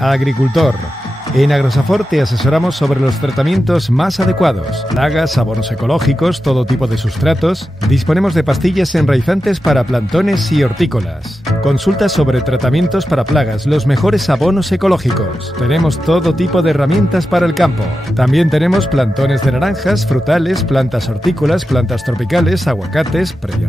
agricultor. En Agrosafor te asesoramos sobre los tratamientos más adecuados, plagas, abonos ecológicos, todo tipo de sustratos. Disponemos de pastillas enraizantes para plantones y hortícolas. Consulta sobre tratamientos para plagas, los mejores abonos ecológicos. Tenemos todo tipo de herramientas para el campo. También tenemos plantones de naranjas, frutales, plantas hortícolas, plantas tropicales, aguacates, previa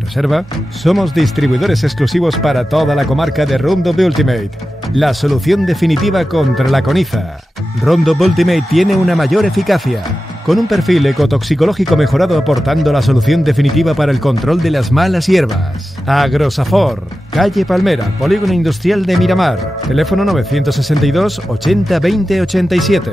reserva. Somos distribuidores exclusivos para toda la comarca de Roundup Ultimate, la solución definitiva contra la coniza. Roundup Ultimate tiene una mayor eficacia, con un perfil ecotoxicológico mejorado aportando la solución definitiva para el control de las malas hierbas. Agrosafor, calle Palmera, Polígono Industrial de Miramar, teléfono 962 80 20 87.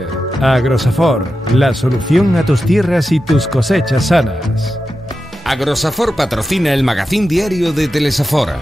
Agrosafor, la solución a tus tierras y tus cosechas sanas. Agrosafor patrocina el magazín diario de Telesafora.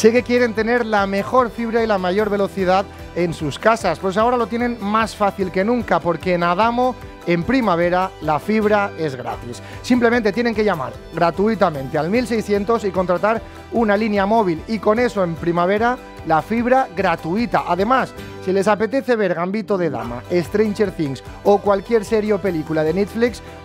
Sé que quieren tener la mejor fibra y la mayor velocidad en sus casas, pues ahora lo tienen más fácil que nunca porque en Adamo en primavera la fibra es gratis. Simplemente tienen que llamar gratuitamente al 1600 y contratar una línea móvil y con eso en primavera la fibra gratuita. Además, si les apetece ver Gambito de Dama, Stranger Things o cualquier serie o película de Netflix,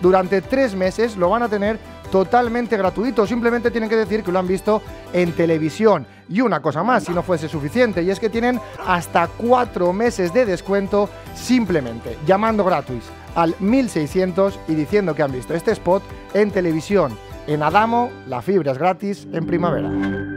durante tres meses lo van a tener totalmente gratuito. Simplemente tienen que decir que lo han visto en televisión. Y una cosa más, si no fuese suficiente, y es que tienen hasta cuatro meses de descuento simplemente llamando gratis al 1600 y diciendo que han visto este spot en televisión. En Adamo, la fibra es gratis en primavera.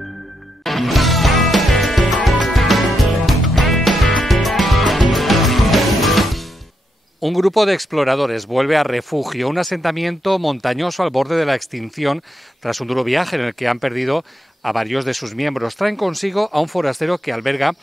Un grupo de exploradores vuelve a refugio, un asentamiento montañoso al borde de la extinción tras un duro viaje en el que han perdido a varios de sus miembros. Traen consigo a un forastero que alberga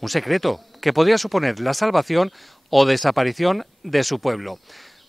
un secreto que podría suponer la salvación o desaparición de su pueblo.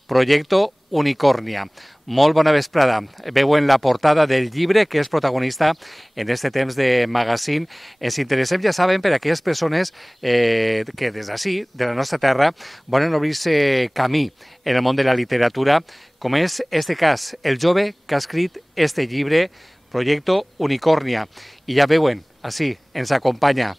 Proyecto Unicornia. Molt bona vesprada. Veu en la portada del llibre que és protagonista en este temps de magazine. Ens interessem, ja saben, per aquelles persones eh, que des d'ací, de la nostra terra, volen obrir-se camí en el món de la literatura, com és este cas, el jove que ha escrit este llibre, Proyecto Unicornia. I ja veuen, així, ens acompanya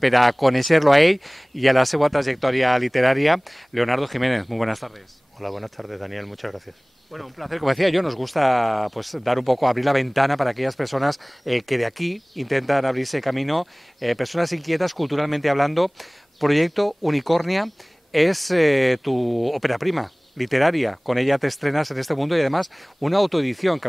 per a conèixer-lo a ell i a la seva trajectòria literària, Leonardo Jiménez. Muy buenas tardes. Hola, buenas tardes, Daniel. Muchas gracias. Bueno, un placer. Como decía yo, nos gusta pues dar un poco, abrir la ventana para aquellas personas eh, que de aquí intentan abrirse camino, eh, personas inquietas culturalmente hablando. Proyecto Unicornia es eh, tu ópera prima literaria. Con ella te estrenas en este mundo y además una autoedición que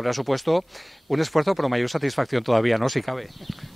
habrá supuesto un esfuerzo, pero mayor satisfacción todavía, ¿no? Si cabe.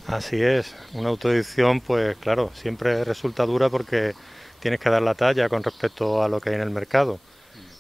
Así es. Una autoedición, pues claro, siempre resulta dura porque tienes que dar la talla con respecto a lo que hay en el mercado.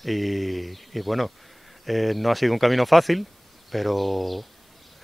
Y, y bueno, eh, no ha sido un camino fácil, pero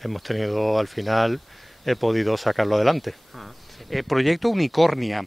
hemos tenido al final, he podido sacarlo adelante. Eh, proyecto Unicornia.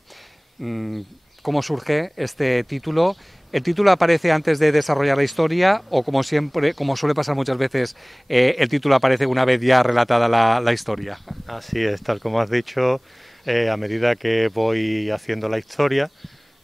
Mm, ¿Cómo surge este título? ¿El título aparece antes de desarrollar la historia o como siempre, como suele pasar muchas veces, eh, el título aparece una vez ya relatada la, la historia? Así es, tal como has dicho, eh, a medida que voy haciendo la historia,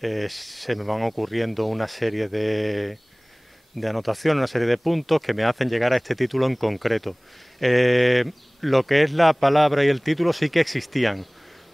eh, se me van ocurriendo una serie de, de anotaciones, una serie de puntos que me hacen llegar a este título en concreto. Eh, lo que es la palabra y el título sí que existían,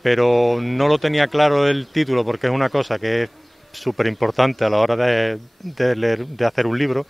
pero no lo tenía claro el título porque es una cosa que es súper importante a la hora de, de, leer, de hacer un libro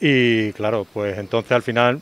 y claro, pues entonces al final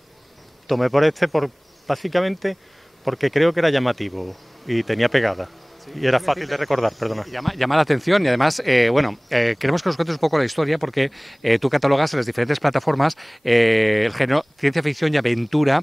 tomé por este por básicamente porque creo que era llamativo y tenía pegada. Y era fácil de recordar, perdona. Llama, llama la atención y además, eh, bueno, eh, queremos que nos cuentes un poco la historia porque eh, tú catalogas en las diferentes plataformas el género ciencia ficción y aventura,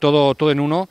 todo, todo en uno.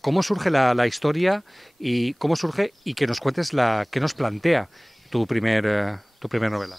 ¿Cómo surge la, la historia y cómo surge y que nos cuentes la que nos plantea tu primer, tu primer novela?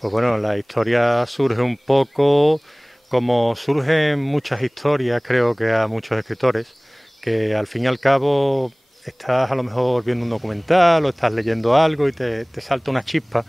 Pues bueno, la historia surge un poco como surgen muchas historias, creo que a muchos escritores, que al fin y al cabo estás a lo mejor viendo un documental o estás leyendo algo y te, te salta una chispa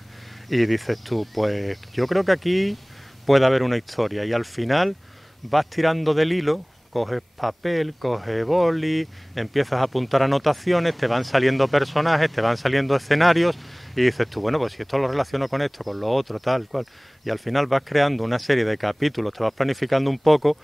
y dices tú, pues yo creo que aquí puede haber una historia y al final vas tirando del hilo coges papel, coges boli, empiezas a apuntar anotaciones, te van saliendo personajes, te van saliendo escenarios y dices tú, bueno, pues si esto lo relaciono con esto, con lo otro, tal cual. Y al final vas creando una serie de capítulos, te vas planificando un poco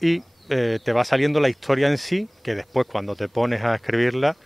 y eh, te va saliendo la historia en sí, que después cuando te pones a escribirla,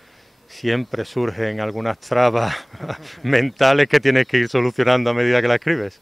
siempre surgen algunas trabas mentales que tienes que ir solucionando a medida que la escribes.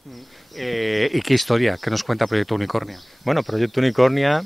Eh, ¿Y qué historia que nos cuenta Proyecto Unicornia? Bueno, Proyecto Unicornia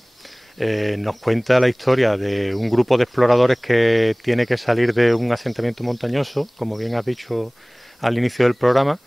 eh, nos cuenta la historia de un grupo de exploradores que tiene que salir de un asentamiento montañoso, como bien has dicho al inicio del programa,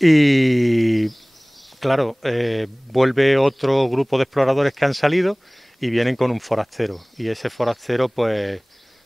y claro, eh, vuelve otro grupo de exploradores que han salido y vienen con un forastero, y ese forastero pues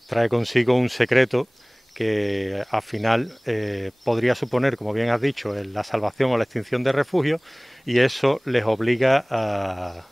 trae consigo un secreto que al final eh, podría suponer, como bien has dicho, la salvación o la extinción de refugio, y eso les obliga a,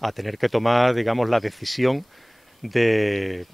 a tener que tomar, digamos, la decisión de,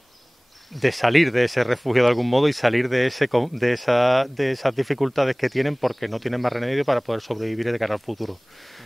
de salir de ese refugio de algún modo y salir de, ese, de, esa, de esas dificultades que tienen porque no tienen más remedio para poder sobrevivir de cara al futuro.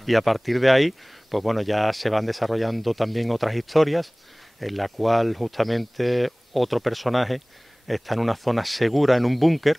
Y a partir de ahí, pues bueno, ya se van desarrollando también otras historias en la cual justamente otro personaje está en una zona segura, en un búnker,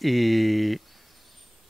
y,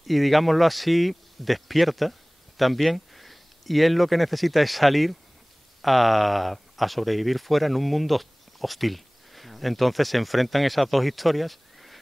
y digámoslo así, despierta también, y él lo que necesita es salir a, sobrevivir fuera en un mundo hostil. Entonces se enfrentan esas dos historias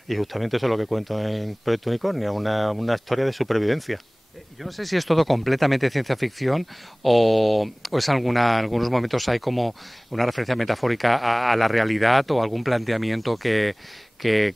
y justamente eso es lo que cuento en Proyecto Unicornia, una, una historia de supervivencia. Eh, yo no sé si es todo completamente ciencia ficción o, es alguna, en algunos momentos hay como una referencia metafórica a, la realidad o algún planteamiento que, que,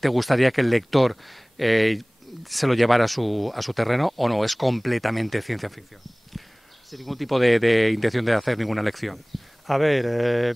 te gustaría que el lector eh, se lo llevara a su, a su terreno o no, es completamente ciencia ficción sin ningún tipo de, intención de hacer ninguna lección. A ver, eh,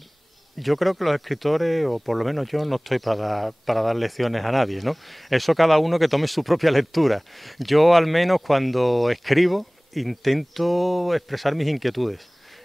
yo creo que los escritores, o por lo menos yo, no estoy para, para dar lecciones a nadie, ¿no? Eso cada uno que tome su propia lectura. Yo al menos cuando escribo intento expresar mis inquietudes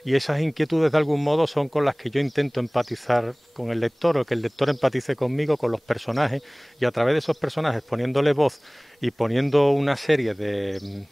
y esas inquietudes de algún modo son con las que yo intento empatizar con el lector o que el lector empatice conmigo, con los personajes y a través de esos personajes poniéndole voz y poniendo una serie de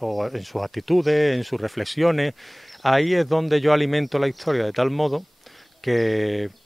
o en sus actitudes, en sus reflexiones. Ahí es donde yo alimento la historia de tal modo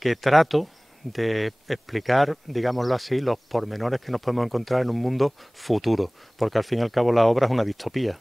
que, trato de explicar, digámoslo así, los pormenores que nos podemos encontrar en un mundo futuro, porque al fin y al cabo la obra es una distopía.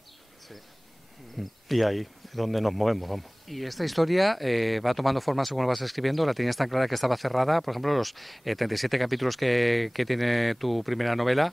Y ahí es donde nos movemos, vamos. Y esta historia eh, va tomando forma según lo vas escribiendo. La tenías tan clara que estaba cerrada. Por ejemplo, los 37 eh, capítulos que, que, tiene tu primera novela,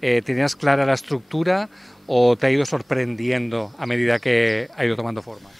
eh, ¿tenías clara la estructura o te ha ido sorprendiendo a medida que ha ido tomando forma?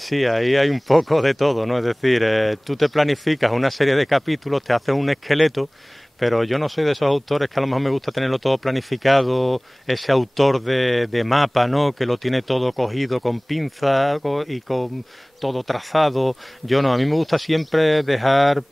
Sí, ahí hay un poco de todo, ¿no? Es decir, eh, tú te planificas una serie de capítulos, te haces un esqueleto, pero yo no soy de esos autores que a lo mejor me gusta tenerlo todo planificado, ese autor de, mapa, ¿no? Que lo tiene todo cogido con pinza y con todo trazado. Yo no, a mí me gusta siempre dejar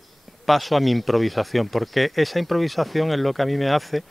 paso a mi improvisación, porque esa improvisación es lo que a mí me hace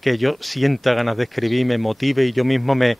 que yo sienta ganas de escribir, me motive y yo mismo me,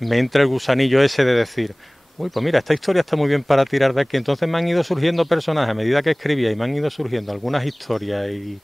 me entre el gusanillo ese de decir, uy, pues mira, esta historia está muy bien para tirar de aquí. Entonces me han ido surgiendo personajes a medida que escribía y me han ido surgiendo algunas historias y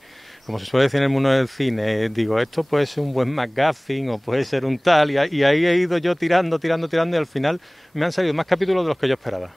como se suele decir en el mundo del cine, digo, esto puede ser un buen McGuffin o puede ser un tal, y, ahí he ido yo tirando, tirando, tirando, y al final me han salido más capítulos de los que yo esperaba,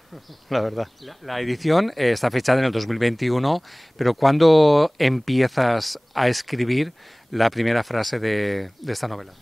la verdad. La, edición eh, está fechada en el 2021, pero ¿cuándo empiezas a escribir la primera frase de, esta novela?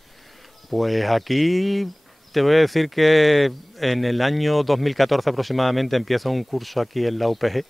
Pues aquí te voy a decir que en el año 2014 aproximadamente empiezo un curso aquí en la UPG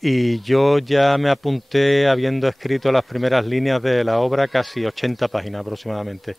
y yo ya me apunté habiendo escrito las primeras líneas de la obra, casi 80 páginas aproximadamente.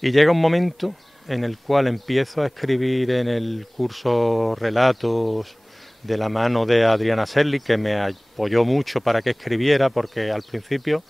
Y llega un momento en el cual empiezo a escribir en el curso relatos de la mano de Adriana Serli, que me apoyó mucho para que escribiera, porque al principio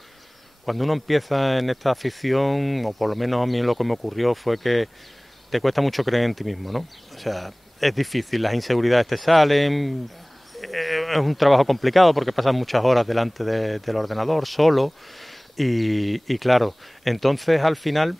cuando uno empieza en esta afición, o por lo menos a mí lo que me ocurrió fue que te cuesta mucho creer en ti mismo, ¿no? O sea, es difícil, las inseguridades te salen, eh, es un trabajo complicado porque pasas muchas horas delante del ordenador solo y, claro, entonces al final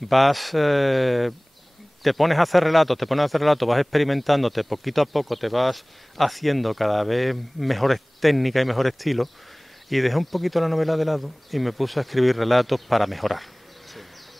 vas, eh, te pones a hacer relatos, te pones a hacer relatos, vas experimentándote poquito a poco, te vas haciendo cada vez mejores técnicas y mejor estilo y dejé un poquito la novela de lado y me puse a escribir relatos para mejorar.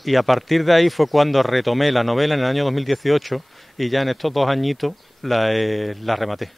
Y a partir de ahí fue cuando retomé la novela en el año 2018 y ya en estos dos añitos la, la rematé.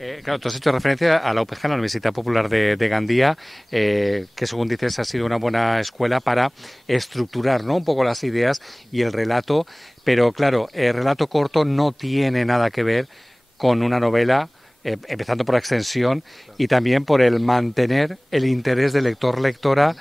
Eh, claro, tú has hecho referencia a la UPG, la Universidad Popular de, Gandía, eh, que según dices ha sido una buena escuela para estructurar ¿no? un poco las ideas y el relato, pero claro, el relato corto no tiene nada que ver con una novela, eh, empezando por la extensión y también por el mantener el interés del lector-lectora.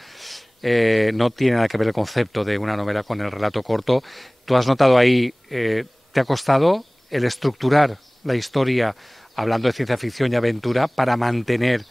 No tiene nada que ver el concepto de una novela con el relato corto. Tú has notado ahí, ¿te ha costado el estructurar la historia hablando de ciencia ficción y aventura, para mantener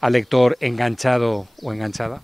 al lector enganchado o enganchada?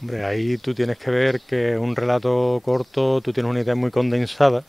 Hombre, ahí tú tienes que ver que un relato corto, tú tienes una idea muy condensada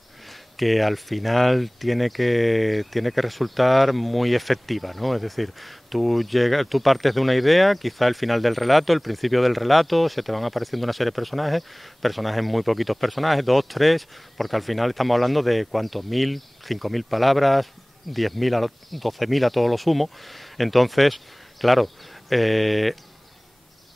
que al final tiene que, tiene que resultar muy efectiva, ¿no? Es decir, tú, llegas, tú partes de una idea, quizá el final del relato, el principio del relato, se te van apareciendo una serie de personajes, personajes muy poquitos personajes, dos, tres, porque al final estamos hablando de cuántos, mil, cinco mil palabras, 10.000 a 12.000 a todos los sumo. Entonces, claro, eh,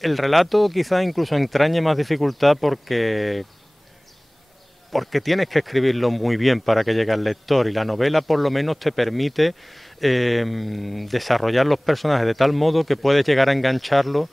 el relato quizás incluso entrañe más dificultad porque porque tienes que escribirlo muy bien para que llegue al lector y la novela por lo menos te permite em, desarrollar los personajes de tal modo que puedes llegar a engancharlo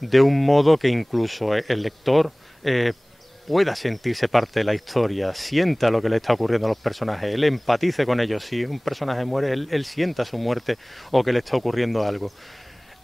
de un modo que incluso el lector eh, pueda sentirse parte de la historia, sienta lo que le está ocurriendo a los personajes, él empatice con ellos. Si un personaje muere, él, sienta su muerte o que le está ocurriendo algo.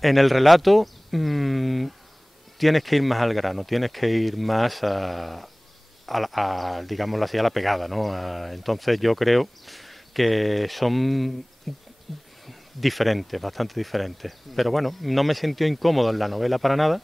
En el relato mm, tienes que ir más al grano, tienes que ir más a, a, digámoslo así, a la pegada. ¿no? entonces yo creo que son diferentes, bastante diferentes. Pero bueno, no me sentí incómodo en la novela para nada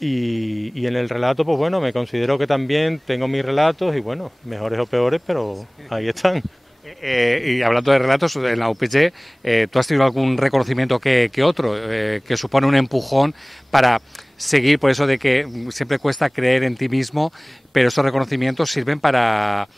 y, en el relato, pues bueno, me considero que también tengo mis relatos y bueno, mejores o peores, pero ahí están. Eh, eh, y hablando de relatos, en la UPG, eh, ¿tú has tenido algún reconocimiento que, otro que supone un empujón para seguir, por eso de que siempre cuesta creer en ti mismo, pero esos reconocimientos sirven para,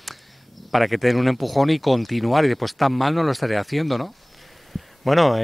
para que te den un empujón y continuar y después tan mal no lo estaré haciendo, ¿no? Bueno,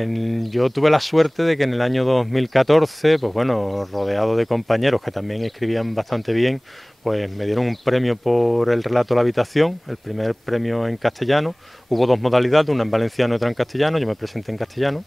yo tuve la suerte de que en el año 2014, pues bueno, rodeado de compañeros que también escribían bastante bien, pues me dieron un premio por el relato La habitación, el primer premio en castellano. Hubo dos modalidades, una en valenciano y otra en castellano, yo me presenté en castellano.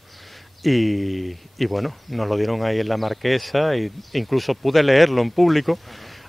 Y, bueno, nos lo dieron ahí en la marquesa e incluso pude leerlo en público,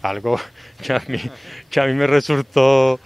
algo que a mí, que a mí me resultó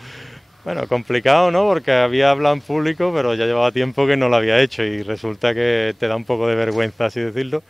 bueno, complicado, ¿no? Porque había hablado en público, pero ya llevaba tiempo que no lo había hecho y resulta que te da un poco de vergüenza, así decirlo.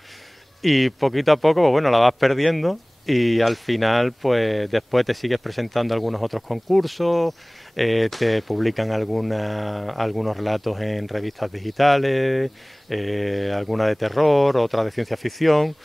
Y poquito a poco, pues bueno, la vas perdiendo y al final, pues después te sigues presentando algunos otros concursos, eh, te publican alguna, algunos relatos en revistas digitales, eh, alguna de terror, otra de ciencia ficción.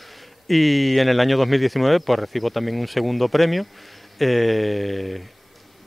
Y en el año 2019, pues recibo también un segundo premio. Eh,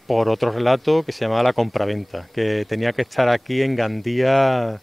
por otro relato que se llamaba La compraventa, que tenía que estar aquí en Gandía.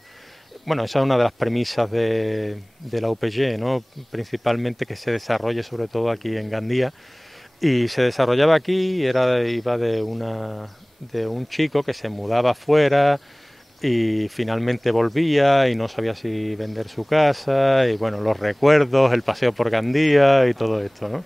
Bueno, esa es una de las premisas de, la UPG, ¿no? principalmente que se desarrolle sobre todo aquí en Gandía. Y se desarrollaba aquí, era, iba de, una, de un chico que se mudaba afuera y finalmente volvía y no sabía si vender su casa, y bueno, los recuerdos, el paseo por Gandía y todo esto. ¿no?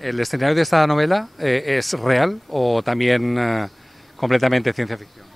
¿El escenario de esta novela eh, es real o también eh, completamente ciencia ficción?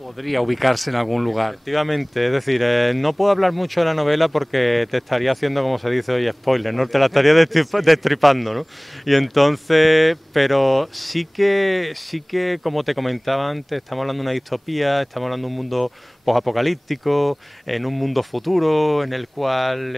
¿O podría ubicarse en algún lugar? Efectivamente, es decir, eh, no puedo hablar mucho de la novela porque te estaría haciendo, como se dice hoy, spoiler, ¿no? Te la estaría destripando, ¿no? Y entonces, pero sí que, sí que, como te comentaba antes, estamos hablando de una distopía, estamos hablando de un mundo apocalíptico, en un mundo futuro, en el cual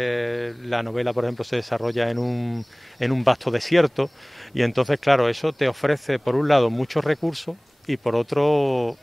la novela, por ejemplo, se desarrolla en un en un vasto desierto. Y entonces, claro, eso te ofrece, por un lado, muchos recursos y por otro,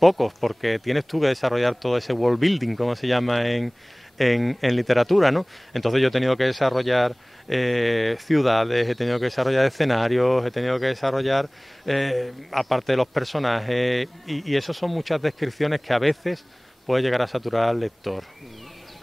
pocos, porque tienes tú que desarrollar todo ese world building, como se llama en, en, literatura, ¿no? Entonces yo he tenido que desarrollar eh, ciudades, he tenido que desarrollar escenarios, he tenido que desarrollar, eh, aparte de los personajes, y, y eso son muchas descripciones que a veces puede llegar a saturar al lector.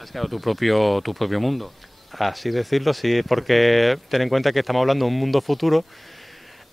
Has creado tu propio, tu propio mundo así decirlo, sí, porque ten en cuenta que estamos hablando de un mundo futuro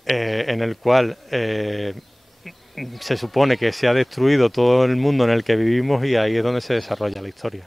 eh, en el cual eh, se supone que se ha destruido todo el mundo en el que vivimos y ahí es donde se desarrolla la historia.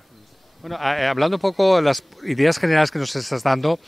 Bueno, eh, hablando un poco de las ideas generales que nos estás dando,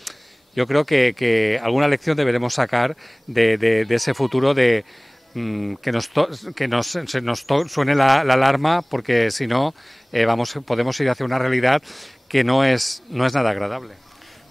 yo creo que, alguna lección deberemos sacar de, ese futuro de mm, que nos, que nos, se nos suene la, alarma porque si no eh, vamos podemos ir hacia una realidad que no es no es nada agradable.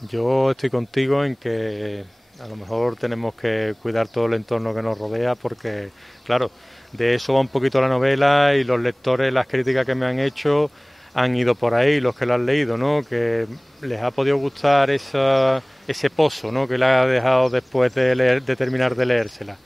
Yo estoy contigo en que a lo mejor tenemos que cuidar todo el entorno que nos rodea porque claro de eso va un poquito la novela y los lectores las críticas que me han hecho han ido por ahí, los que lo han leído, ¿no? que les ha podido gustar esa, ese pozo ¿no? que le ha dejado después de, leer, de terminar de leérsela.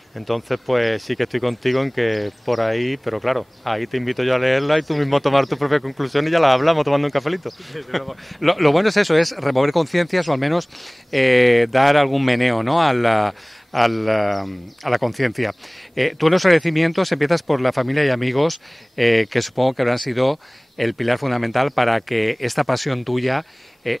Entonces, pues sí que estoy contigo en que por ahí, pero claro, ahí te invito yo a leerla y tú mismo a tomar tu propia conclusión y ya la hablamos tomando un cafelito. lo, bueno es eso, es remover conciencias o al menos eh, dar algún meneo ¿no? a la, a la, conciencia. Eh, tú en los agradecimientos empiezas por la familia y amigos eh, que supongo que habrán sido el pilar fundamental para que esta pasión tuya eh,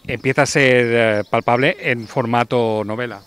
empiece a ser palpable en formato novela.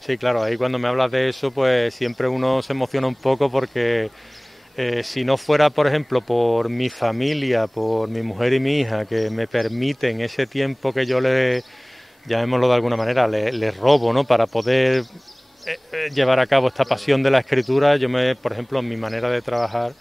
Sí, claro, ahí cuando me hablas de eso, pues siempre uno se emociona un poco porque eh, si no fuera, por ejemplo, por mi familia, por mi mujer y mi hija, que me permiten ese tiempo que yo le, llamémoslo de alguna manera, le, robo, ¿no? Para poder llevar a cabo esta pasión de la escritura, yo me, por ejemplo, mi manera de trabajar,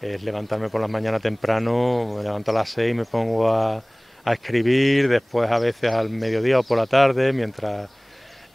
es levantarme por las mañanas temprano, me levanto a las seis y me pongo a, escribir, después a veces al mediodía o por la tarde, mientras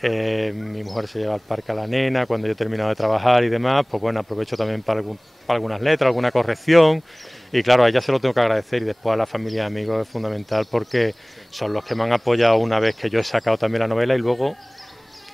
eh, mi mujer se lleva al parque a la nena, cuando yo he terminado de trabajar y demás, pues bueno, aprovecho también para, algunas letras, alguna corrección. Y claro, a ella se lo tengo que agradecer y después a la familia y amigos es fundamental porque son los que me han apoyado una vez que yo he sacado también la novela y luego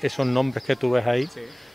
esos nombres que tú ves ahí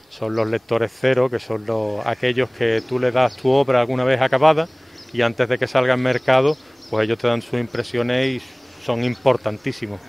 son los lectores cero, que son los, aquellos que tú le das tu obra alguna vez acabada y antes de que salga en mercado, pues ellos te dan sus impresiones y son importantísimos.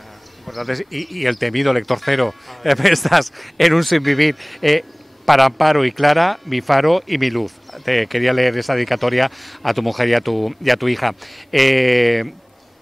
Y, el temido lector cero, estás en un sin vivir. Eh, para Amparo y Clara, mi faro y mi luz. Te quería leer esa dedicatoria a tu mujer y a tu, y a tu hija. Eh,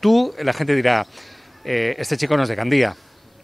tú, la gente dirá, eh, este chico no es de Candía,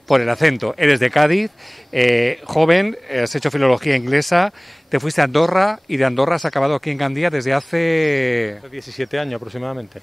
por el acento. Eres de Cádiz, eh, joven, has hecho filología inglesa, te fuiste a Andorra y de Andorra has acabado aquí en Gandía desde hace... 17 años aproximadamente.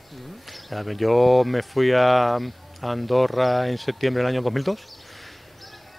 Yo me fui a Andorra en septiembre del año 2002.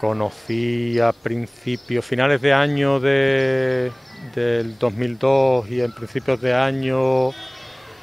Conocí a principios, finales de año de, del 2002 y en principios de año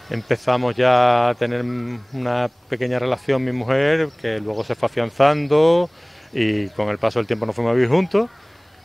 empezamos ya a tener una pequeña relación mi mujer, que luego se fue afianzando y con el paso del tiempo nos fuimos a vivir juntos.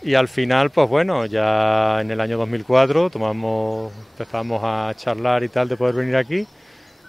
Y al final, pues bueno, ya en el año 2004 tomamos, empezamos a charlar y tal de poder venir aquí,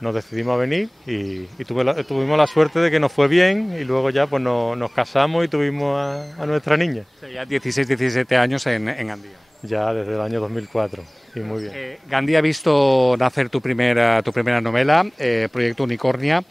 nos decidimos a venir y, tuvimos la suerte de que nos fue bien y luego ya pues nos casamos y tuvimos a, nuestra niña. ya 16, 17 años en, en Andía. Ya desde el año 2004 muy bien. Eh, Gandhi ha visto nacer tu primera, tu primera novela, eh, Proyecto Unicornia.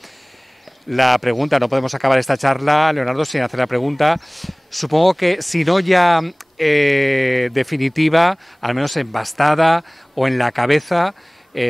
La pregunta, no podemos acabar esta charla, Leonardo, sin hacer la pregunta. Supongo que si no ya eh, definitiva, al menos embastada o en la cabeza,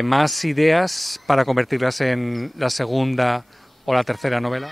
más ideas para convertirlas en la segunda o la tercera novela.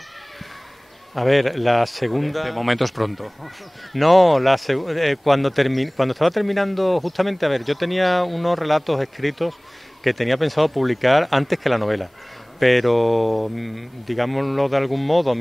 A ver, la segunda... De momento es pronto. No, la eh, cuando, cuando estaba terminando, justamente, a ver, yo tenía unos relatos escritos que tenía pensado publicar antes que la novela, pero, mm, digámoslo de algún modo,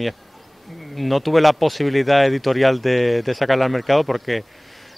no tuve la posibilidad editorial de, sacarla al mercado porque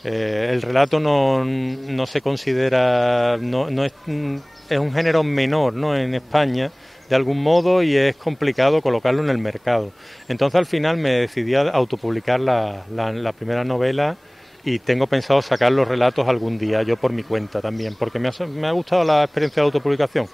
eh, el relato no, no se considera, no, no es, mm, es un género menor ¿no? en España de algún modo y es complicado colocarlo en el mercado. Entonces al final me decidí a autopublicar la, la, primera novela y tengo pensado sacar los relatos algún día, yo por mi cuenta también, porque me ha, me ha gustado la experiencia de autopublicación.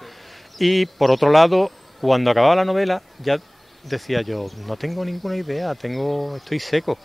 Y por otro lado, cuando acababa la novela, ya decía yo, no tengo ninguna idea, tengo, estoy seco.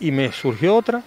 Y me surgió otra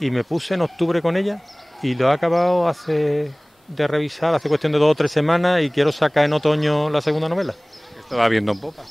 y me puse en octubre con ella y lo he acabado hace de revisar hace cuestión de dos o tres semanas y quiero sacar en otoño la segunda novela. Esto va viendo en popa.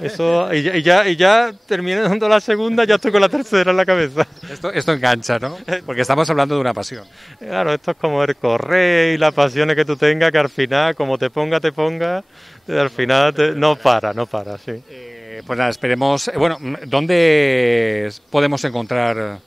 Eso, y ya, y ya, terminé dando la segunda, ya estoy con la tercera en la cabeza. Esto, esto engancha, ¿no? Porque estamos hablando de una pasión. Claro, esto es como el correr y las pasiones que tú tengas, que al final, como te ponga, te ponga, al final no para, no para, sí. Eh, pues nada, esperemos. Eh, bueno, ¿dónde podemos encontrar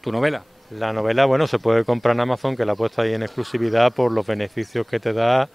tu novela? La novela, bueno, se puede comprar en Amazon, que la ha puesto ahí en exclusividad por los beneficios que te da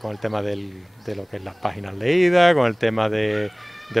con el tema de lo que es las páginas leídas, con el tema de,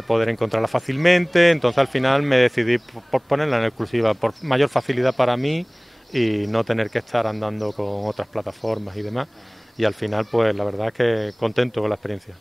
poder encontrarla fácilmente. Entonces al final me decidí por ponerla en exclusiva, por mayor facilidad para mí y no tener que estar andando con otras plataformas y demás. Y al final, pues la verdad es que contento con la experiencia.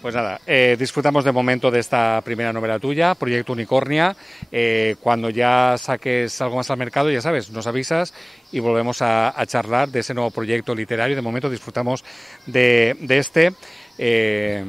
Pues nada, eh, disfrutamos de momento de esta primera novela tuya, Proyecto Unicornia. Eh, cuando ya saques algo más al mercado, ya sabes, nos avisas y volvemos a, charlar de ese nuevo proyecto literario. De momento disfrutamos de, este, eh,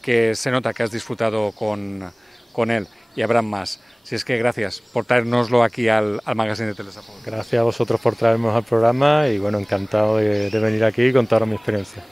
que se nota que has disfrutado con, con él y habrán más. Si es que gracias por traernoslo aquí al, al magazine de Telesapor. Gracias a vosotros por traernos al programa y bueno, encantado de, de venir aquí y contaros mi experiencia.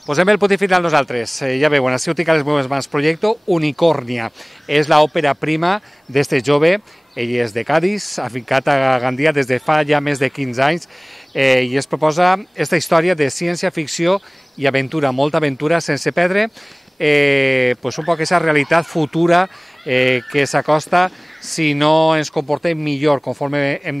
Posem el punt final nosaltres. Eh, ja veuen, així cal les meves mans projecte Unicornia. És l'òpera prima d'este jove, ell és de Cádiz, afincat a Gandia des de fa ja més de 15 anys, eh, i es proposa esta història de ciència-ficció i aventura, molta aventura sense perdre eh, pues un poc aquesta realitat futura eh, que s'acosta si no ens comportem millor conforme hem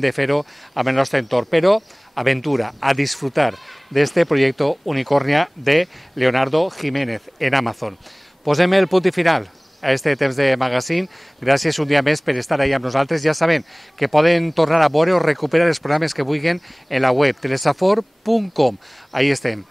de fer-ho amb el nostre entorn. Però aventura, a disfrutar de este proyecto Unicornia de Leonardo Jiménez en Amazon. Posem el punt i final a este temps de magazine. Gràcies un dia més per estar ahí amb nosaltres. Ja saben que poden tornar a veure o recuperar els programes que vulguin en la web telesafor.com. Ahí estem.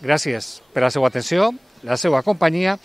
Gràcies per la seva atenció, la seva companyia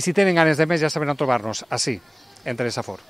si tenen ganes de més ja saben on trobar-nos, així, en Telesafor.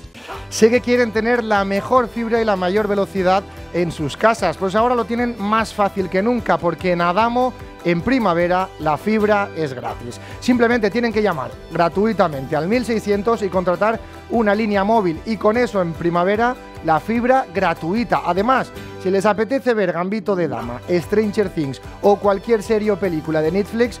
Sé que quieren tener la mejor fibra y la mayor velocidad en sus casas, pues ahora lo tienen más fácil que nunca porque en Adamo en primavera la fibra es gratis. Simplemente tienen que llamar gratuitamente al 1600 y contratar una línea móvil y con eso en primavera la fibra gratuita. Además, si les apetece ver Gambito de Dama, Stranger Things o cualquier serie o película de Netflix,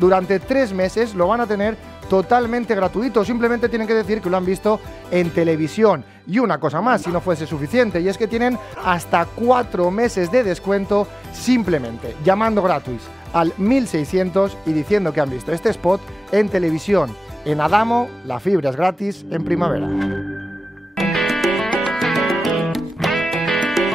durante tres meses lo van a tener totalmente gratuito. Simplemente tienen que decir que lo han visto en televisión. Y una cosa más, si no fuese suficiente, y es que tienen hasta cuatro meses de descuento simplemente llamando gratis al 1600 y diciendo que han visto este spot en televisión. En Adamo, la fibra es gratis en primavera.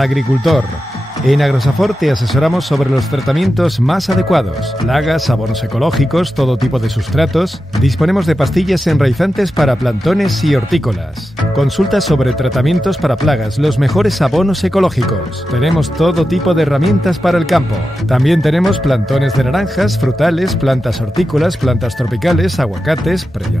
Agricultor. En Agrosafor te asesoramos sobre los tratamientos más adecuados, plagas, abonos ecológicos, todo tipo de sustratos. Disponemos de pastillas enraizantes para plantones y hortícolas. Consultas sobre tratamientos para plagas, los mejores abonos ecológicos. Tenemos todo tipo de herramientas para el campo. También tenemos plantones de naranjas, frutales, plantas hortícolas, plantas tropicales, aguacates, previa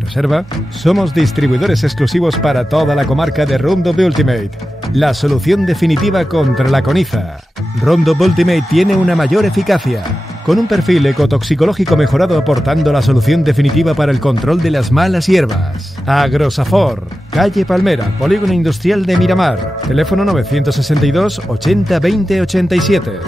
reserva. Somos distribuidores exclusivos para toda la comarca de Roundup Ultimate, la solución definitiva contra la coniza. Roundup Ultimate tiene una mayor eficacia, con un perfil ecotoxicológico mejorado aportando la solución definitiva para el control de las malas hierbas. Agrosafor, calle Palmera, Polígono Industrial de Miramar, teléfono 962 80 20 87.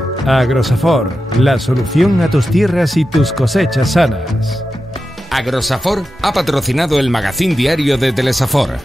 Agrosafor, la solución a tus tierras y tus cosechas sanas. Agrosafor ha patrocinado el magazín diario de Telesafor